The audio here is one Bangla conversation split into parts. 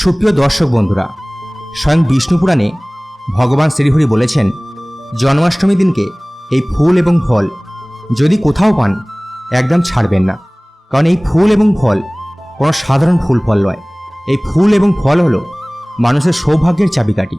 সুপ্রিয় দর্শক বন্ধুরা, স্বয়ং বিষ্ণু পুরাণে ভগবান শ্রীহরি বলেছেন, জন্মাষ্টমী দিনকে এই ফুল এবং ফল যদি কোথাও পান, একদম ছাড়বেন না। কারণ এই ফুল এবং ফল কোনো সাধারণ ফুল ফল নয়। এই ফুল এবং ফল হলো মানুষের সৌভাগ্যের চাবিকাঠি।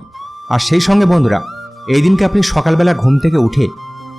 আর সেই সঙ্গে বন্ধুরা, এই দিনকে আপনি সকালবেলা ঘুম থেকে উঠে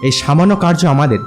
এই সামান্য কার্য আমাদের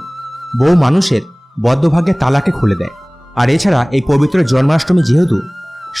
বহু মানুষের বদ্ধভাগ্যের তালাকে খুলে দেয়। আর এছাড়া এই পবিত্র জন্মাষ্টমী যেহেতু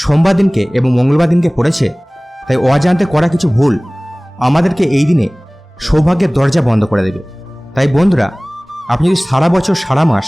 সোমবার দিনকে এবং মঙ্গলবার দিনকে পড়েছে, তাই অজান্তে করা কিছু ভুল আমাদেরকে এই দিনে সৌভাগ্যের দরজা বন্ধ করে দেবে। তাই বন্ধুরা, আপনি যদি সারা বছর, সারা মাস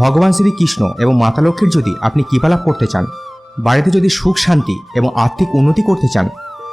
ভগবান শ্রীকৃষ্ণ এবং মাতা লক্ষ্মীর যদি আপনি কৃপালাভ করতে চান, বাড়িতে যদি সুখ, শান্তি এবং আর্থিক উন্নতি করতে চান,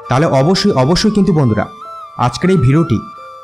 তাহলে অবশ্যই অবশ্যই কিন্তু বন্ধুরা আজকের এই ভিডিওটি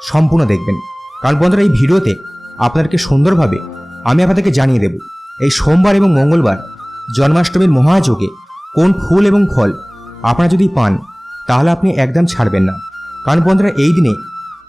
সম্পূর্ণ দেখবেন। কারণ বন্ধুরা, এই ভিডিওতে আপনাদেরকে সুন্দরভাবে আমি আপনাদেরকে জানিয়ে দেব, এই সোমবার এবং মঙ্গলবার জন্মাষ্টমীর মহাযোগে কোন ফুল এবং ফল আপনারা যদি পান, তাহলে আপনি একদম ছাড়বেন না। কারণ বন্ধুরা, এই দিনে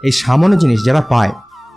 এই সামান্য জিনিস যারা পায়,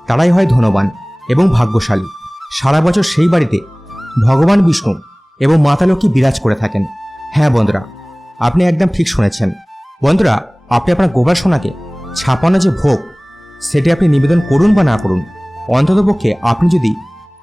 তারাই হয় ধনবান এবং ভাগ্যশালী। সারা বছর সেই বাড়িতে ভগবান বিষ্ণু এবং মাতা লক্ষ্মী বিরাজ করে থাকেন। হ্যাঁ বন্ধুরা, আপনি একদম ঠিক শুনেছেন। বন্ধুরা, আপনি আপনার গোবার সোনাকে ছাপানো যে ভোগ, সেটি আপনি নিবেদন করুন বা না করুন, অন্ততপক্ষে আপনি যদি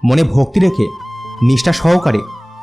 মনে ভক্তি রেখে নিষ্ঠা সহকারে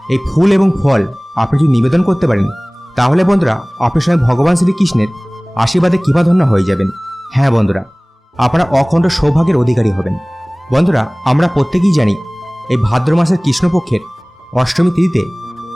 এই ফুল এবং ফল আপনি যদি নিবেদন করতে পারেন, তাহলে বন্ধুরা আপনি স্বয়ং ভগবান শ্রীকৃষ্ণের আশীর্বাদে কৃপাধন্য হয়ে যাবেন। হ্যাঁ বন্ধুরা, আপনারা অখণ্ড সৌভাগ্যের অধিকারী হবেন। বন্ধুরা, আমরা প্রত্যেকেই জানি এই ভাদ্র মাসের কৃষ্ণপক্ষের অষ্টমী তিথিতে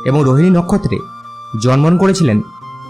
এবং রোহিণী নক্ষত্রে জন্মন করেছিলেন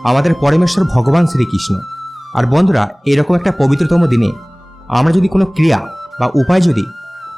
আমাদের পরমেশ্বর ভগবান শ্রীকৃষ্ণ। আর বন্ধুরা, এরকম একটা পবিত্রতম দিনে আমরা যদি কোনো ক্রিয়া বা উপায় যদি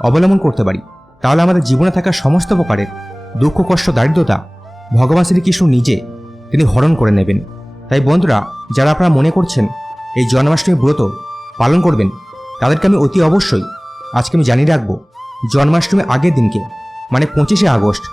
অবলম্বন করতে পারি, তাহলে আমাদের জীবনে থাকা সমস্ত প্রকারের দুঃখ, কষ্ট, দারিদ্রতা ভগবান শ্রীকৃষ্ণ নিজে তিনি হরণ করে নেবেন। তাই বন্ধুরা, যারা আপনারা মনে করছেন এই জন্মাষ্টমী ব্রত পালন করবেন, তাদেরকে আমি অতি অবশ্যই আজকে আমি জানিয়ে রাখব জন্মাষ্টমী আগের দিনকে মানে পঁচিশে আগস্ট,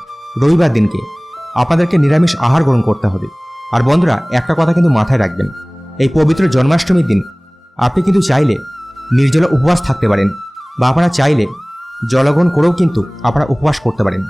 রবিবার দিনকে আপনাদেরকে নিরামিষ আহার গ্রহণ করতে হবে। আর বন্ধুরা, একটা কথা কিন্তু মাথায় রাখবেন, এই পবিত্র জন্মাষ্টমীর দিন আপনি কিন্তু চাইলে নির্জলা উপবাস থাকতে পারেন, বা আপনারা চাইলে জলগ্রহণ করেও কিন্তু আপনারা উপবাস করতে পারেন।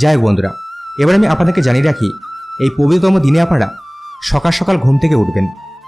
যাই বন্ধুরা এবার আমি আপনাদেরকে জানিয়ে রাখি, এই পবিত্রতম দিনে আপনারা সকাল সকাল ঘুম থেকে উঠবেন।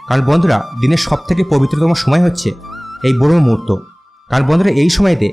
কারণ বন্ধুরা, দিনের সব থেকে পবিত্রতম সময় হচ্ছে এই বড় মুহূর্ত। কারণ বন্ধুরা, এই সময়তে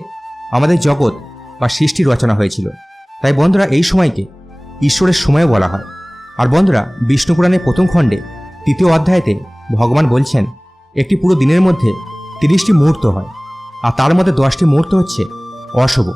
আমাদের জগৎ বা সৃষ্টি রচনা হয়েছিল। তাই বন্ধুরা, এই সময়কে ঈশ্বরের সময়ও বলা হয়। আর বন্ধুরা, বিষ্ণু পুরাণের প্রথম খণ্ডে, তৃতীয় অধ্যায়তে ভগবান বলছেন, একটি পুরো দিনের মধ্যে তিরিশটি মুহূর্ত হয়। আর তার মধ্যে দশটি মুহূর্ত হচ্ছে অশুভ।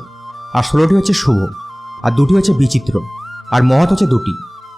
আর ষোলোটি হচ্ছে শুভ। আর দুটি হচ্ছে বিচিত্র। আর মহৎ হচ্ছে দুটি।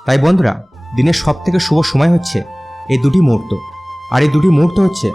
তাই বন্ধুরা, দিনের সব থেকে শুভ সময় হচ্ছে এই দুটি মুহূর্ত। আর এই দুটি মুহূর্ত হচ্ছে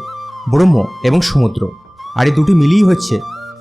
ব্রহ্ম এবং সমুদ্র। আর এই দুটি মিলিয়েই হচ্ছে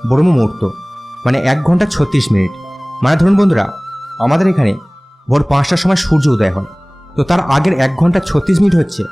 ব্রহ্ম মুহূর্ত মানে এক ঘণ্টা ছত্রিশ মিনিট। মানে ধরুন বন্ধুরা, আমাদের এখানে ভোর পাঁচটার সময় সূর্য উদয় হয়। তো তার আগের এক ঘণ্টা ছত্রিশ মিনিট হচ্ছে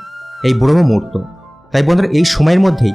এই ব্রহ্ম মুহূর্ত। তাই বন্ধুরা, এই সময়ের মধ্যেই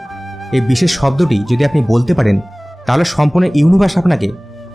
এই বিশেষ শব্দটি যদি আপনি বলতে পারেন, তাহলে সম্পূর্ণ ইউনিভার্স আপনাকে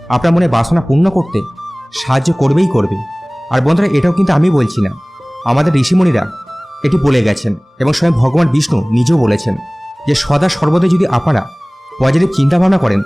আপনার মনে বাসনা পূর্ণ করতে সাহায্য করবেই করবে। আর বন্ধুরা, এটাও কিন্তু আমি বলছি না। আমাদের ঋষিমণিরা এটি বলে গেছেন এবং স্বয়ং ভগবান বিষ্ণু নিজেও বলেছেন যে, সদা সর্বদাই যদি আপনারা পজিটিভ চিন্তাভাবনা করেন,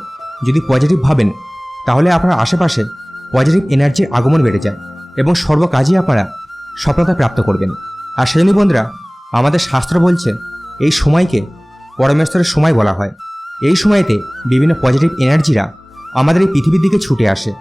যদি পজিটিভ ভাবেন, তাহলে আপনার আশেপাশে পজিটিভ এনার্জির আগমন বেড়ে যায় এবং সর্বকাজেই আপনারা সফলতা প্রাপ্ত করবেন। আর সেজন্য বন্ধুরা, আমাদের শাস্ত্র বলছে, এই সময়কে পরমেশ্বরের সময় বলা হয়। এই সময়তে বিভিন্ন পজিটিভ এনার্জিরা আমাদের এই পৃথিবীর দিকে ছুটে আসে।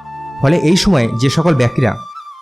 ফলে এই সময়ে যে সকল ব্যক্তিরা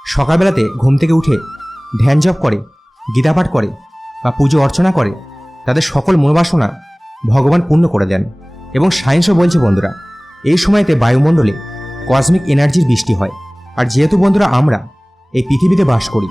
সকালবেলাতে ঘুম থেকে উঠে ধ্যান জপ করে গীতাপাঠ করে বা পুজো অর্চনা করে, তাদের সকল মনোবাসনা ভগবান পূর্ণ করে দেন। এবং সায়েন্সও বলছে, বন্ধুরা, এই সময়তে বায়ুমণ্ডলে কসমিক এনার্জির বৃষ্টি হয়। আর যেহেতু, বন্ধুরা, আমরা এই পৃথিবীতে বাস করি,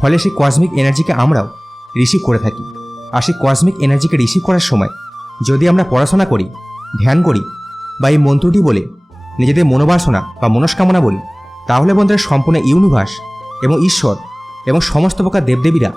ফলে সেই কসমিক এনার্জিকে আমরাও রিসিভ করে থাকি। আর সেই কসমিক এনার্জিকে রিসিভ করার সময় যদি আমরা পড়াশোনা করি, ধ্যান করি বা এই মন্ত্রটি বলে নিজেদের মনোবাসনা বা মনস্কামনা বলি, তাহলে বন্ধুরা সম্পূর্ণ ইউনিভার্স এবং ঈশ্বর এবং সমস্ত প্রকার দেবদেবীরা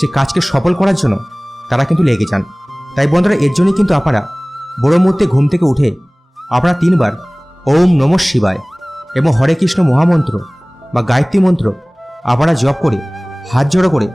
সে কাজকে সফল করার জন্য তারা কিন্তু লেগে যান। তাই বন্ধুরা এর জন্যই কিন্তু আপনারা বড় মুহূর্তে ঘুম থেকে উঠে আপনারা তিনবার ওম নম শিবায় এবং হরে কৃষ্ণ মহামন্ত্র বা গায়ত্রী মন্ত্র আপনারা জপ করে, হাত জড়ো করে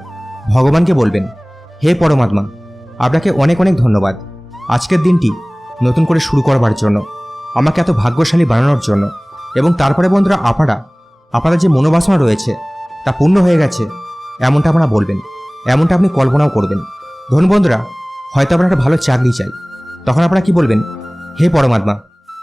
ভগবানকে বলবেন, হে পরমাত্মা, আপনাকে অনেক অনেক ধন্যবাদ। আজকের দিনটি নতুন করে শুরু করবার জন্য। আমাকে এত ভাগ্যশালী বানানোর জন্য। এবং তারপরে বন্ধুরা, আপনারা, আপনাদের যে মনোবাসনা রয়েছে, তা পূর্ণ হয়ে গেছে, এমনটা আপনারা বলবেন, এমনটা আপনি কল্পনাও করবেন। ধরুন বন্ধুরা, হয়তো আপনার একটা ভালো চাকরি চাই। তখন আপনারা কি বলবেন? হে পরমাত্মা,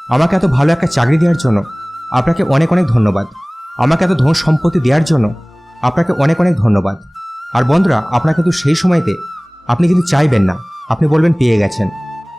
আমাকে এত ভালো একটা চাকরি দেওয়ার জন্য আপনাকে অনেক অনেক ধন্যবাদ। আমাকে এত ধন সম্পত্তি দেওয়ার জন্য আপনাকে অনেক অনেক ধন্যবাদ। আর বন্ধুরা, আপনার কিন্তু সেই সময়তে আপনি কিন্তু চাইবেন না, আপনি বলবেন পেয়ে গেছেন।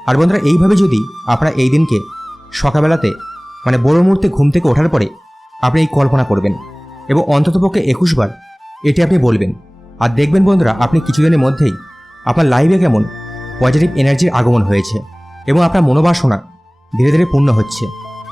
আর বন্ধুরা, এইভাবে যদি আপনারা এই দিনকে সকালবেলাতে মানে বড় মুহূর্তে ঘুম থেকে ওঠার পরে, আপনি এই কল্পনা করবেন এবং অন্ততপক্ষে একুশ বার এটি আপনি বলবেন। আর দেখবেন বন্ধুরা, আপনি কিছুদিনের মধ্যেই আপনার লাইফে কেমন পজিটিভ এনার্জির আগমন হয়েছে এবং আপনার মনোবাসনা ধীরে ধীরে পূর্ণ হচ্ছে।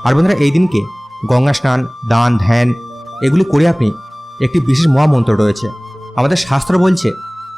আর বন্ধুরা, এই দিনকে গঙ্গা স্নান, দান, ধ্যান, এগুলি করে আপনি একটি বিশেষ মহামন্ত্র রয়েছে। আমাদের শাস্ত্র বলছে,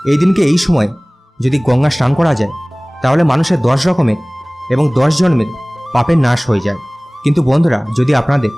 এই দিনকে এই সময় যদি গঙ্গা স্নান করা যায়, তাহলে মানুষের দশ রকমের এবং দশ জন্মের পাপের নাশ হয়ে যায়। কিন্তু বন্ধুরা, যদি আপনাদের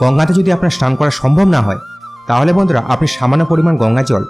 গঙ্গাতে যদি আপনার স্নান করা সম্ভব না হয়, তাহলে বন্ধুরা, আপনি সামান্য পরিমাণ গঙ্গা জল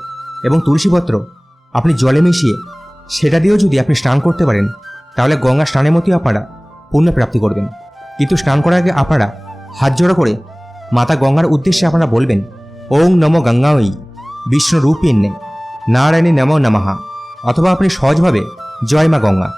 এবং তুলসীপত্র আপনি জলে মিশিয়ে সেটা দিয়েও যদি আপনি স্নান করতে পারেন, তাহলে গঙ্গা স্নানের মতোই আপনারা পুণ্য প্রাপ্তি করবেন। কিন্তু স্নান করার আগে আপনারা হাত জোড়ো করে মাতা গঙ্গার উদ্দেশ্যে আপনারা বলবেন, ওং নম গঙ্গাওই বিষ্ণু রূপিন্নে নারায়ণী নম নমহা অথবা আপনি সহজভাবে, জয় মা গঙ্গা,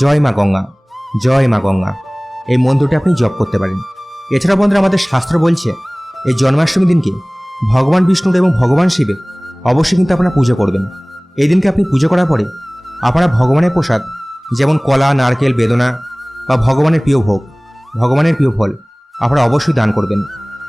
জয় মা গঙ্গা, জয় মা গঙ্গা। এই মন্ত্রটি আপনি জপ করতে পারেন। এছাড়া বন্ধুরা আমাদের শাস্ত্র বলছে, এই জন্মাষ্টমী দিনকে ভগবান বিষ্ণুর এবং ভগবান শিবের অবশ্যই কিন্তু আপনারা পুজো করবেন। এই দিনকে আপনি পুজো করার পরে আপনারা ভগবানের প্রসাদ, যেমন কলা, নারকেল, বেদনা বা ভগবানের প্রিয় ভোগ, ভগবানের প্রিয় ফল আপনারা অবশ্যই দান করবেন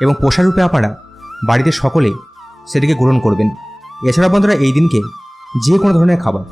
এবং রূপে আপনারা বাড়িতে সকলে সেটিকে গ্রহণ করবেন। এছাড়া বন্ধুরা এই দিনকে যে কোনো ধরনের খাবার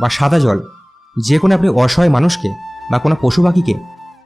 বা সাদা জল, যে কোনো আপনি অসহায় মানুষকে বা কোনো পশু পাখিকে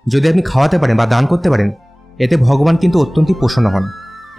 যদি আপনি খাওয়াতে পারেন বা দান করতে পারেন, এতে ভগবান কিন্তু অত্যন্তই প্রসন্ন হন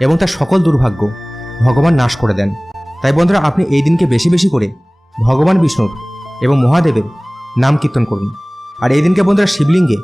এবং তার সকল দুর্ভাগ্য ভগবান নাশ করে দেন। তাই বন্ধুরা, আপনি এই দিনকে বেশি বেশি করে ভগবান বিষ্ণুর এবং মহাদেবের নাম কীর্তন করুন। আর এই দিনকে বন্ধুরা শিবলিঙ্গে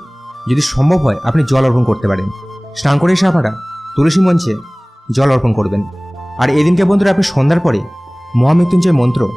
যদি সম্ভব হয়, আপনি জল অর্পণ করতে পারেন। স্নান করে এসে আপনারা তুলসী মঞ্চে জল অর্পণ করবেন। আর এই দিনকে বন্ধুরা, আপনি সন্ধ্যার পরে মহামৃত্যুঞ্জয় মন্ত্র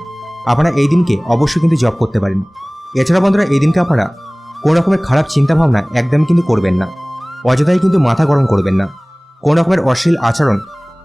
আপনারা এই দিনকে অবশ্যই কিন্তু জপ করতে পারেন। এছাড়া বন্ধুরা, এই দিনকে আপনারা কোনো রকমের খারাপ চিন্তাভাবনা একদমই কিন্তু করবেন না। অযথাই কিন্তু মাথা গরম করবেন না। কোনো রকমের অশ্লীল আচরণ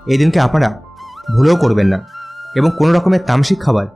এদিনকে আপনারা ভুলেও করবেন না এবং কোনো রকমের তামসিক খাবার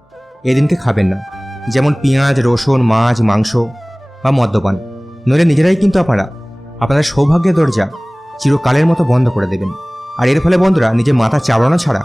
এদিনকে খাবেন না। যেমন পেঁয়াজ, রসুন, মাছ, মাংস বা মদ্যপান। নইলে নিজেরাই কিন্তু আপনারা আপনাদের সৌভাগ্যের দরজা চিরকালের মতো বন্ধ করে দেবেন। আর এর ফলে বন্ধুরা, নিজের মাথা চাবড়ানো ছাড়া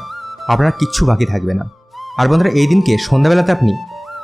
আপনার কিচ্ছু বাকি থাকবে না। আর বন্ধুরা, এই দিনকে সন্ধ্যাবেলাতে আপনি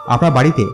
আপনার বাড়িতে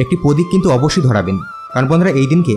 একটি প্রদীপ কিন্তু অবশ্যই ধরাবেন। কারণ বন্ধুরা, এই দিনকে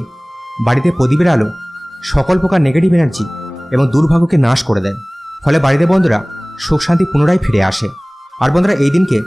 বাড়িতে প্রদীপের আলো, সকল প্রকার নেগেটিভ এনার্জি এবং দুর্ভাগ্যকে নাশ করে দেয়। ফলে বাড়িতে বন্ধুরা, সুখ শান্তি পুনরায় ফিরে আসে। আর বন্ধুরা, এই দিনকে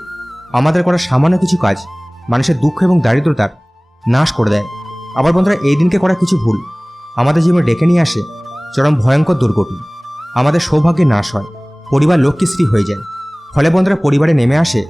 আমাদের করা সামান্য কিছু কাজ মানুষের দুঃখ এবং দারিদ্রতার নাশ করে দেয়। আবার বন্ধুরা, এই দিনকে করা কিছু ভুল আমাদের জীবনে ডেকে নিয়ে আসে চরম ভয়ঙ্কর দুর্গতি। আমাদের সৌভাগ্যে নাশ হয়, পরিবার লক্ষ্মীশ্রী হয়ে যায়। ফলে বন্ধুরা, পরিবারে নেমে আসে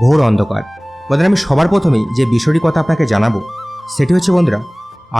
ঘোর অন্ধকার। বন্ধুরা, আমি সবার প্রথমেই যে বিষয়টি কথা আপনাকে জানাব সেটি হচ্ছে বন্ধুরা,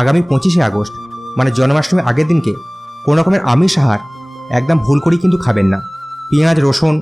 আগামী পঁচিশে আগস্ট মানে জন্মাষ্টমীর আগের দিনকে কোনো রকমের আমিষ আহার একদম ভুল করেই কিন্তু খাবেন না। পেঁয়াজ, রসুন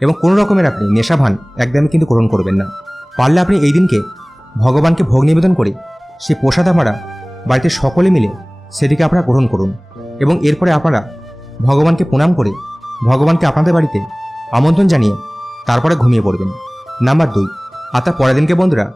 এবং কোনো রকমের আপনি নেশাভান একদমই কিন্তু গ্রহণ করবেন না। পারলে আপনি এই দিনকে ভগবানকে ভোগ নিবেদন করে সে প্রসাদ আপনারা বাড়িতে সকলে মিলে সেটিকে আপনারা গ্রহণ করুন এবং এরপরে আপনারা ভগবানকে প্রণাম করে ভগবানকে আপনাদের বাড়িতে আমন্ত্রণ জানিয়ে তারপরে ঘুমিয়ে পড়বেন। নাম্বার দুই, আর তার পরের দিনকে বন্ধুরা,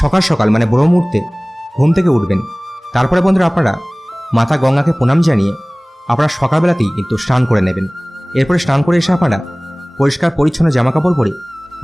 সকাল সকাল মানে ব্রহ্ম মুহূর্তে ঘুম থেকে উঠবেন। তারপরে বন্ধুরা আপনারা মাতা গঙ্গাকে প্রণাম জানিয়ে আপনারা সকালবেলাতেই কিন্তু স্নান করে নেবেন। এরপরে স্নান করে এসে আপনারা পরিষ্কার পরিচ্ছন্ন জামাকাপড় পরে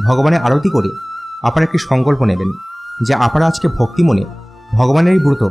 ভগবানের আরতি করে আপনারা একটি সংকল্প নেবেন যে আপনারা আজকে ভক্তি মনে ভগবানেরই ব্রত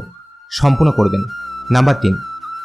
সম্পূর্ণ করবেন। নাম্বার তিন,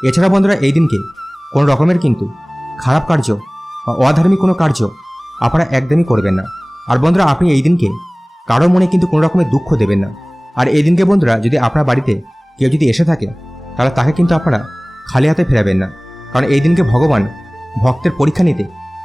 এছাড়া বন্ধুরা এই দিনকে কোনো রকমের কিন্তু খারাপ কার্য বা অধার্মিক কোনো কার্য আপনারা একদমই করবেন না। আর বন্ধুরা আপনি এই দিনকে কারও মনে কিন্তু কোনো রকমের দুঃখ দেবেন না। আর এই দিনকে বন্ধুরা, যদি আপনার বাড়িতে কেউ যদি এসে থাকে, তাহলে তাকে কিন্তু আপনারা খালি হাতে ফেরাবেন না। কারণ এই দিনকে ভগবান ভক্তের পরীক্ষা নিতে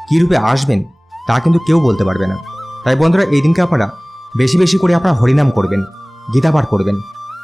কী রূপে আসবেন, তা কিন্তু কেউ বলতে পারবে না। তাই বন্ধুরা, এই দিনকে আপনারা বেশি বেশি করে আপনারা হরিনাম করবেন, গীতা পাঠ করবেন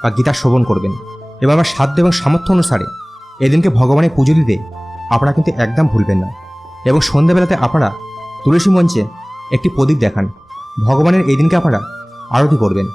বা গীতা শ্রবণ করবেন। এবং আমার সাধ্য এবং সামর্থ্য অনুসারে এদিনকে ভগবানের পুজো দিতে আপনারা কিন্তু একদম ভুলবেন না। এবং সন্ধ্যাবেলাতে আপনারা তুলসী মঞ্চে একটি প্রদীপ দেখান। ভগবানের এই দিনকে আপনারা আরতি করবেন।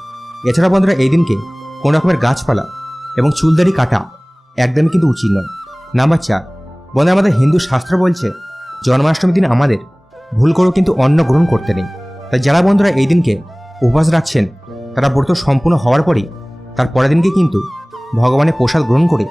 এছাড়া বন্ধুরা এই দিনকে কোনো রকমের গাছপালা এবং চুলদারি কাটা একদমই কিন্তু উচিত নয়। নাম্বার চার বন্ধু আমাদের হিন্দু শাস্ত্র বলছে, জন্মাষ্টমীর দিন আমাদের ভুল করেও কিন্তু অন্ন গ্রহণ করতে নেই। তাই যারা বন্ধুরা এই দিনকে উপবাস রাখছেন, তারা ব্রত সম্পূর্ণ হওয়ার পরেই তার পরের দিনকে কিন্তু ভগবানের প্রসাদ গ্রহণ করে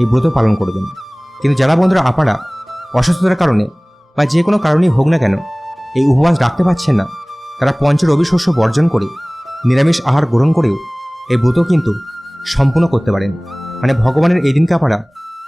এই ব্রত পালন করবেন। কিন্তু যারা বন্ধুরা আপনারা অসুস্থতার কারণে বা যে কোনো কারণেই হোক না কেন এই উপবাস রাখতে পারছেন না, তারা পঞ্চ রবি শস্য বর্জন করে নিরামিষ আহার গ্রহণ করেও এই ব্রত কিন্তু সম্পূর্ণ করতে পারেন। মানে ভগবানের এই দিনকে আপনারা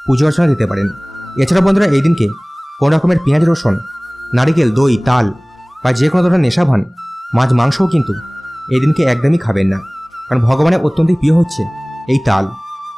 পুজো অর্চনা দিতে পারেন। এছাড়া বন্ধুরা, এই দিনকে কোনো রকমের পেঁয়াজ রসুন, নারিকেল, দই, তাল বা যে কোনো ধরনের নেশাভান মাছ, মাংসও কিন্তু এই দিনকে একদমই খাবেন না। কারণ ভগবানের অত্যন্ত প্রিয় হচ্ছে এই তাল।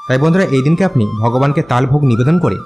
তাই বন্ধুরা, এই দিনকে আপনি ভগবানকে তাল ভোগ নিবেদন করে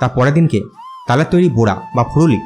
তার পরের দিনকে তালের তৈরি বোড়া বা ফুরুলি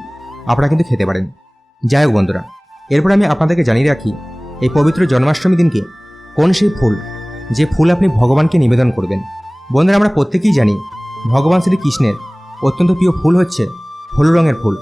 আপনারা কিন্তু খেতে পারেন। যাই হোক বন্ধুরা, এরপর আমি আপনাদেরকে জানিয়ে রাখি এই পবিত্র জন্মাষ্টমী দিনকে কোন সেই ফুল যে ফুল আপনি ভগবানকে নিবেদন করবেন? বন্ধুরা, আমরা প্রত্যেকেই জানি ভগবান শ্রীকৃষ্ণের অত্যন্ত প্রিয় ফুল হচ্ছে হলুদ রঙের ফুল।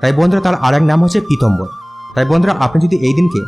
তাই বন্ধুরা, তার আর এক নাম হচ্ছে পীতম্বর। তাই বন্ধুরা, আপনি যদি এই দিনকে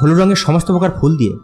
হলুদ রঙের সমস্ত প্রকার ফুল দিয়ে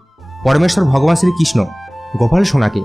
পরমেশ্বর ভগবান শ্রীকৃষ্ণ গোপাল সোনাকে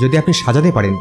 যদি আপনি সাজাতে পারেন,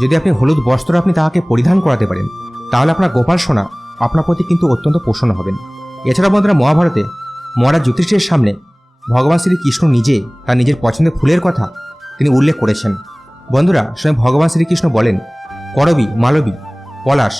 যদি আপনি হলুদ বস্ত্র আপনি তাহাকে পরিধান করাতে পারেন, তাহলে আপনার গোপাল সোনা আপনার প্রতি কিন্তু অত্যন্ত প্রসন্ন হবেন। এছাড়া বন্ধুরা, মহাভারতে মহারাজ জ্যোতিষের সামনে ভগবান শ্রীকৃষ্ণ নিজে তার নিজের পছন্দের ফুলের কথা তিনি উল্লেখ করেছেন। বন্ধুরা, স্বয়ং ভগবান শ্রীকৃষ্ণ বলেন, করবী, মালবী, পলাশ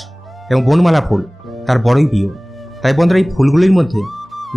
এবং বনমালা ফুল তার বড়ই প্রিয়। তাই বন্ধুরা, এই ফুলগুলির মধ্যে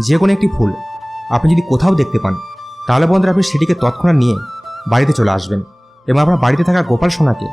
যে কোনো একটি ফুল আপনি যদি কোথাও দেখতে পান, তাহলে বন্ধুরা আপনি সেটিকে তৎক্ষণাৎ নিয়ে বাড়িতে চলে আসবেন এবং আপনার বাড়িতে থাকা গোপাল সোনাকে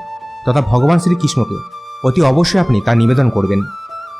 তথা ভগবান শ্রীকৃষ্ণকে অতি অবশ্যই আপনি তা নিবেদন করবেন।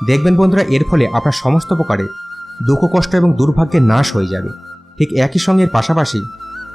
দেখবেন বন্ধুরা, এর ফলে আপনার সমস্ত প্রকারের দুঃখ, কষ্ট এবং দুর্ভাগ্যের নাশ হয়ে যাবে। ঠিক একই সঙ্গে পাশাপাশি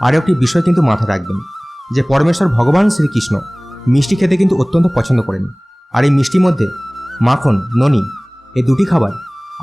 আরও একটি বিষয় কিন্তু মাথায় রাখবেন, যে পরমেশ্বর ভগবান শ্রীকৃষ্ণ মিষ্টি খেতে কিন্তু অত্যন্ত পছন্দ করেন। আর এই মিষ্টির মধ্যে মাখন, ননি এই দুটি খাবার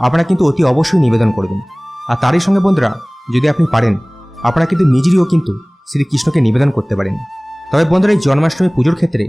আপনারা কিন্তু অতি অবশ্যই নিবেদন করবেন। আর তারই সঙ্গে বন্ধুরা, যদি আপনি পারেন, আপনারা কিন্তু নিজেরও কিন্তু শ্রীকৃষ্ণকে নিবেদন করতে পারেন। তবে বন্ধুরা, এই জন্মাষ্টমী পুজোর ক্ষেত্রে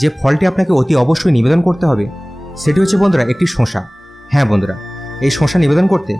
যে ফলটি আপনাকে অতি অবশ্যই নিবেদন করতে হবে, সেটি হচ্ছে বন্ধুরা একটি শশা হ্যাঁ বন্ধুরা, এই শশা নিবেদন করতে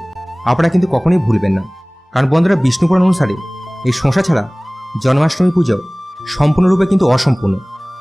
আপনারা কিন্তু কখনোই ভুলবেন না। কারণ বন্ধুরা বিষ্ণুপুরাণ অনুসারে এই শশা ছাড়া জন্মাষ্টমী পুজো সম্পূর্ণরূপে কিন্তু অসম্পূর্ণ।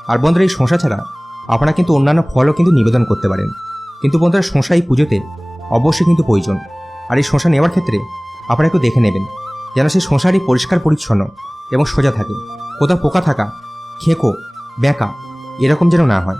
আর বন্ধুরা এই শশা ছাড়া আপনারা কিন্তু অন্যান্য ফলও কিন্তু নিবেদন করতে পারেন। কিন্তু বন্ধুরা শশা এই পুজোতে অবশ্যই কিন্তু প্রয়োজন। আর এই শশা নেওয়ার ক্ষেত্রে আপনারা একটু দেখে নেবেন, যেন সেই শশাটি পরিষ্কার, পরিচ্ছন্ন এবং সোজা থাকে। কোথাও পোকা থাকা, খেঁকো, ব্যাঁকা এরকম যেন না হয়।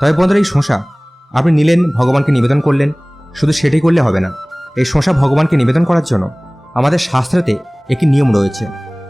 তবে বন্ধুরা এই শশা আপনি নিলেন, ভগবানকে নিবেদন করলেন, শুধু সেটাই করলে হবে না। এই শশা ভগবানকে নিবেদন করার জন্য আমাদের শাস্ত্রেতে একটি নিয়ম রয়েছে,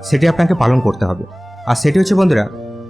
সেটি আপনাকে পালন করতে হবে। আর সেটি হচ্ছে, বন্ধুরা,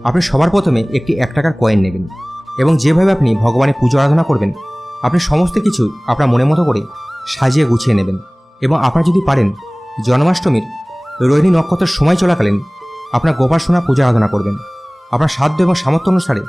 আপনি সবার প্রথমে একটি এক টাকার কয়েন নেবেন এবং যেভাবে আপনি ভগবানের পুজো আরাধনা করবেন, আপনি সমস্ত কিছু আপনার মনের মতো করে সাজিয়ে গুছিয়ে নেবেন এবং আপনারা যদি পারেন, জন্মাষ্টমীর রোহিণী নক্ষত্রের সময় চলাকালীন আপনার গোপাল সোনা পূজা আরাধনা করবেন। আপনার সাধ্য এবং সামর্থ্য অনুসারে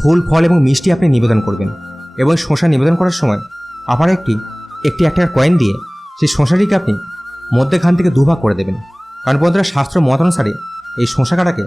ফুল, ফল এবং মিষ্টি আপনি নিবেদন করবেন এবং শশা নিবেদন করার সময় আপনারা একটি একটি একটা কয়েন দিয়ে সেই শশাটিকে আপনি মধ্যেখান থেকে দুভাগ করে দেবেন। কারণ বন্ধুরা শাস্ত্র মত অনুসারে এই শশা কাটাকে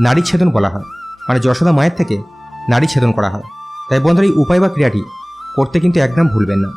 নারী ছেদন বলা হয়। মানে যশোদা মায়ের থেকে নারী ছেদন করা হয়। তাই বন্ধুরা এই উপায় বা ক্রিয়াটি করতে কিন্তু একদম ভুলবেন না।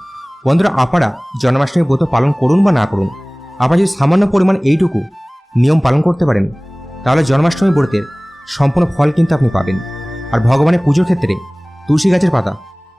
বন্ধুরা আপনারা জন্মাষ্টমী ব্রত পালন করুন বা না করুন, আপনারা যদি সামান্য পরিমাণ এইটুকু নিয়ম পালন করতে পারেন, তাহলে জন্মাষ্টমী ব্রতের সম্পূর্ণ ফল কিন্তু আপনি পাবেন। আর ভগবানের পুজোর ক্ষেত্রে তুলসী গাছের পাতা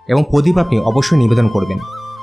এবং প্রদীপ আপনি অবশ্যই নিবেদন করবেন।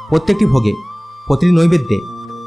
প্রত্যেকটি ভোগে প্রতিটি নৈবেদ্যে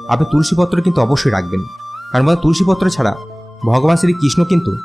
আপনি তুলসীপত্র কিন্তু অবশ্যই রাখবেন। কারণ বন্ধু তুলসীপত্র ছাড়া ভগবান শ্রীকৃষ্ণ কিন্তু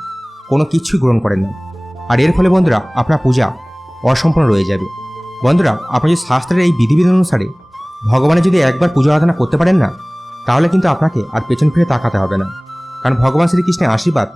কোনো কিছুই গ্রহণ করেন না। আর এর ফলে বন্ধুরা আপনার পূজা অসম্পূর্ণ রয়ে যাবে। বন্ধুরা, আপনি যদি শাস্ত্রের এই বিধিবিধান অনুসারে ভগবানের যদি একবার পুজো আরাধনা করতে পারেন না, তাহলে কিন্তু আপনাকে আর পেছন ফিরে তাকাতে হবে না। কারণ ভগবান শ্রীকৃষ্ণের আশীর্বাদ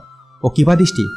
ও কৃপাদৃষ্টি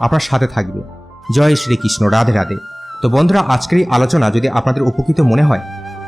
আপনার সাথে থাকবে। জয় শ্রীকৃষ্ণ রাধে রাধে। তো বন্ধুরা, আজকের এই আলোচনা যদি আপনাদের উপকৃত মনে হয়,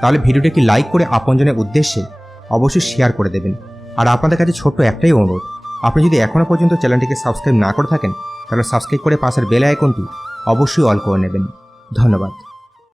তাহলে ভিডিওটিকে লাইক করে আপনজনের উদ্দেশ্যে অবশ্যই শেয়ার করে দেবেন। আর আপনাদের কাছে ছোট্ট একটাই অনুরোধ, আপনি যদি এখনও পর্যন্ত চ্যানেলটিকে সাবস্ক্রাইব না করে থাকেন, তাহলে সাবস্ক্রাইব করে পাশের বেল আইকনটি অবশ্যই অল করে নেবেন। ধন্যবাদ।